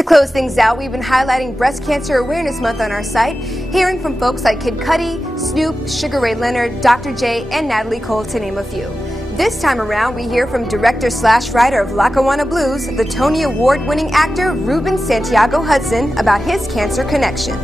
To close things out, we've been highlighting Breast Cancer Awareness Month on our site, hearing from folks like Kid Cudi, Snoop, Sugar Ray Leonard, Dr. J, and Natalie Cole, to name a few. This time around, we hear from director slash writer of Lackawanna Blues, the Tony Award winning actor Ruben Santiago Hudson, about his cancer connection.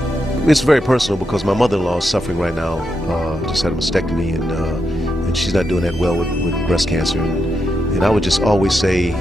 It's very personal because my mother-in-law is suffering right now. Uh, just had a mastectomy, and uh, and she's not doing that well with, with breast cancer. And, and I would just always say,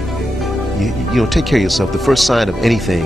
you, you know, take care of yourself. The first sign of anything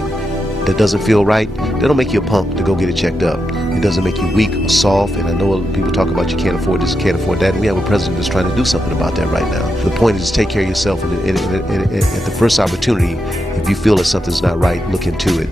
that doesn't feel right, that don't make you a punk to go get it checked up. It doesn't make you weak or soft. And I know people talk about you can't afford this, can't afford that. And we have a president that's trying to do something about that right now. The point is take care of yourself. And, and, and, and at the first opportunity, if you feel that something's not right, look into it.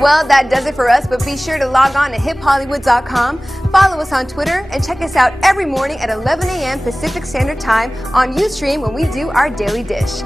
Well, that does it for us, but be sure to log on to hiphollywood.com, follow us on Twitter, and check us out every morning at 11 a.m. Pacific Standard Time on Ustream when we do our daily dish.